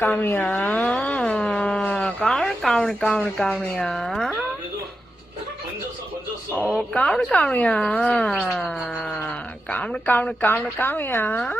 까오리야 까오리 까오리 까오리 까오리야 그래도 번졌어 번졌어 오 까오리 까오리야 까오리 까오리 까오리 까오리야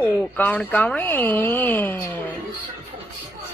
오 까오리 까오리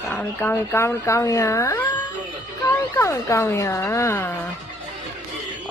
까오리 까오리 까오리 까오리야 까오리 까오리 까오리야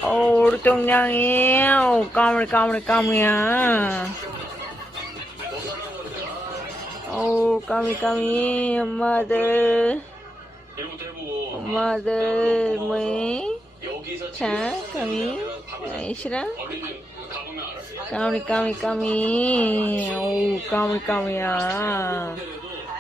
오 우리 똥냥이 오 까오리 까오리 까오리야 오 까미 까미 엄마들. 엄마들 뭐해? 자 까미. 아이 싫어? 어린이 가보면 알아 까미 까미 까미. 오 까미 까미야.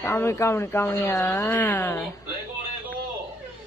까미 까미 까미야.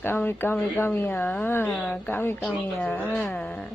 까미 까미 까미야. 까미 까미야.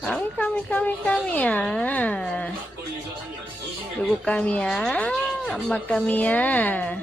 까미 까미 까미 까미야. 막걸리가 한 20년 누구 까미야? 엄마 까미야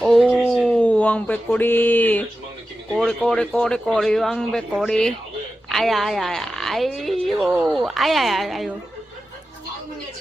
오 왕배꼬리 주막 느낌이 꼬리 꼬리 꼬리 꼬리 왕배꼬리 아야 아야 아야 아이고 아야 아야 아유